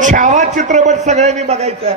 छावा चित्रपट सगळ्यांनी बघायचा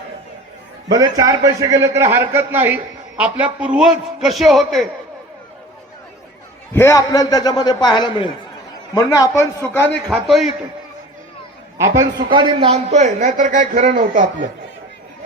भले चार पैसे गेले तर हरकत नाही. आपल्या पूर्वज कसे होते हे आपल्याला त्याच्यामध्ये पाहायला मिळेल. म्हणून आपण सुखाने खातोय इथे आपण सुखाने नांदतोय नाहीतर काय खरं नव्हतं आपलं.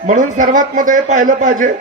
म्हणून सर्वात मध्ये हे पाहिलं पाहिजे.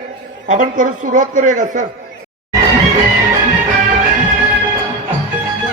आपण करू सुरुवात करूया का सर?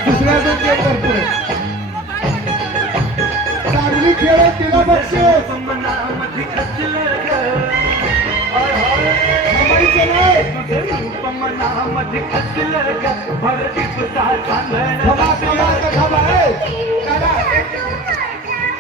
दुसऱ्या खेळ तिला बक्षीस.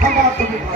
थांबायचं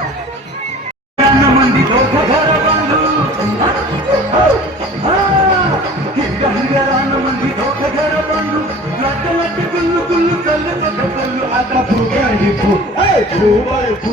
नाही. थांबा, थांबा, आता थांबा, ए. दादा, एक- थांबा तुम्ही थांबा. आता फुगाडी फु ए, फु बाय फु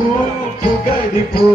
फुगाडी फु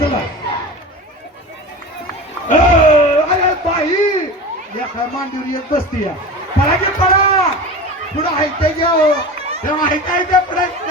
चला अ, अरे बाई या मांडीवर येत बसती या तेव्हा ऐकाय घ्या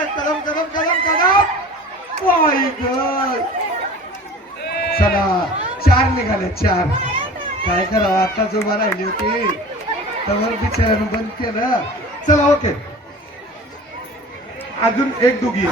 कदम कदम कदम. कदम बाई चला चार निघाले चार. काय करावं आताच उभा राहिली होती. तवर बिचाऱ्यानं बंद केलं. चला ओके. अजून एक दुगी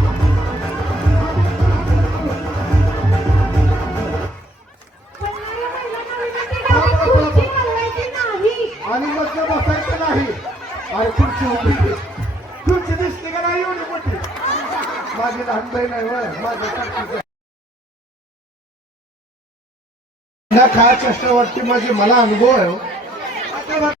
या काय कष्टावरती माझी मला अनुभव आहे.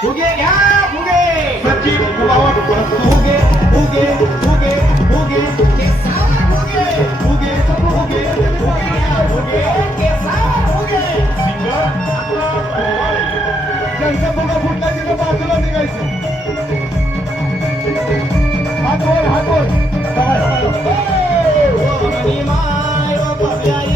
फुगे घ्या फुगे सचिन कुमावत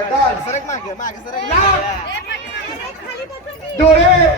नाक डोळे!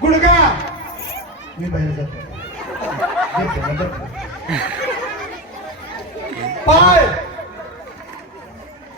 गुडगा मी बाहेर जातो. पाय!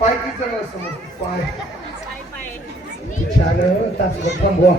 पाय किती जण समोर पाय. छान तासभर थांबवा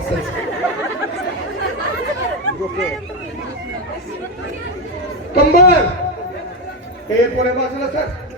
कंबर! हे कोण्या बाजूला सर?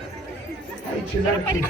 आईची लाडकी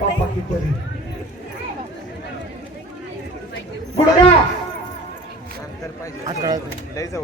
पापा की परी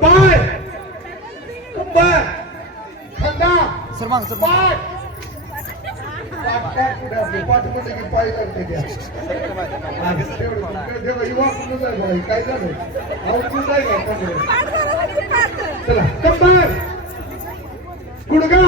पाय. कंबर खांदा. सर माग सर. पाय. पाय. लागते काय झालं? चला. कंबर. गुडगा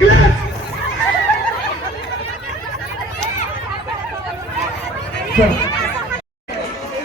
ग्लास चला.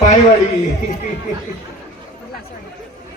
पायवाडी.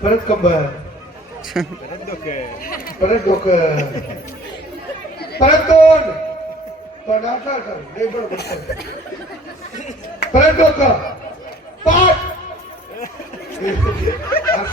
परत कंबर. परत डोकं. परत कर. परत डोकं. पाठ.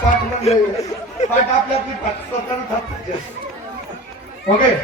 पाठ म्हणजे पाठ आपली आपली पाठ. ओके.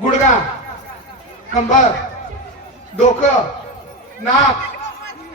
गुडगा कंबर. डोकं. नाक.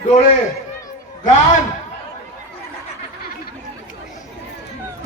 डोळे गान.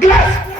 ग्लास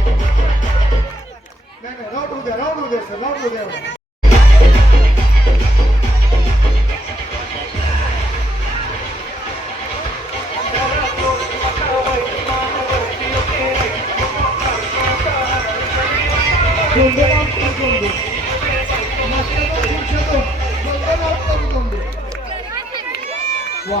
वा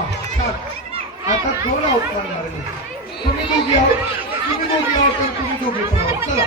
आता दोन आउट करणार तुम्ही दोघी आहोत. तुम्ही दोघी आहोत तर तुम्ही दोघी पण आहोत. चला.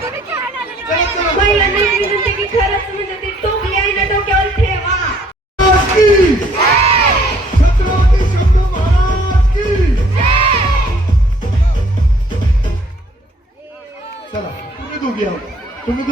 चला चला. विनंती की खरंच म्हणजे ती टोपली आहे ना डोक्यावर ठेवा.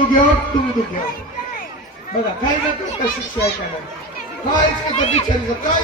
दोघी आहोत तुम्ही दोघी आहोत बघा काय ना काय शिक्षा आहे का नाही काहीच नाही त्या बिचारीचं काय.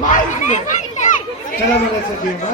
काहीच नाही चला म्हणायचं देव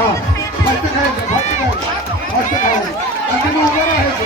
हा फास्ट खायचं फास्ट खायचं फास्ट खायचं आणि मग उभं राहायचं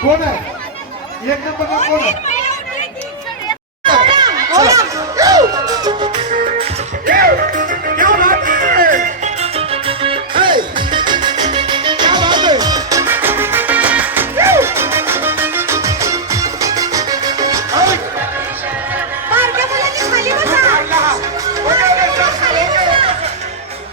कोण आहे एक नंबरला कोण आहे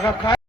लगा काय हे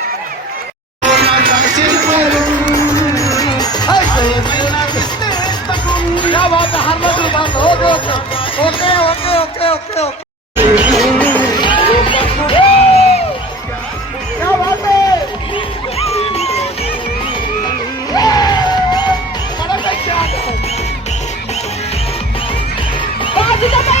这叫专。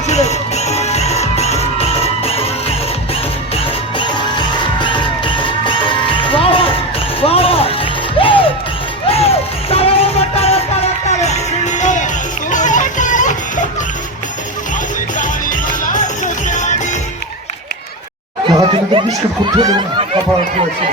Yes, yes. ते खूप ठेवलं ना कपाळात ठेवायचं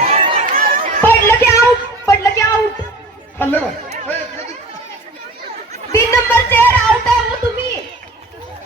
पडलं की आउट पडलं की आउट खाल्लं का तीन नंबर चेअर आउट आहे मग तुम्ही।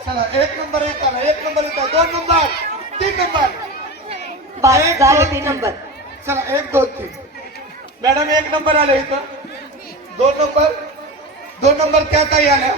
चला एक नंबर येत आला एक नंबर येत दोन नंबर तीन नंबर। एक, झाले तीन. नंबर। चला एक दोन तीन। मॅडम एक नंबर आले इथं दोन नंबर दोन नंबर त्या ताई आल्या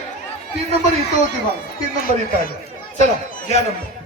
तीन नंबर इथं होती बा तीन नंबर इथं आले चला घ्या नंबर।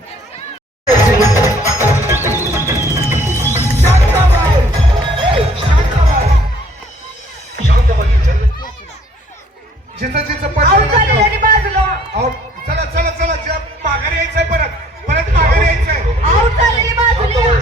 जिथं जिथं आउट पडलं बाजूला. आउट. चला चला चला जे माघारी यायचंय परत. परत माघारी यायचंय. आउट झालेली बाजूला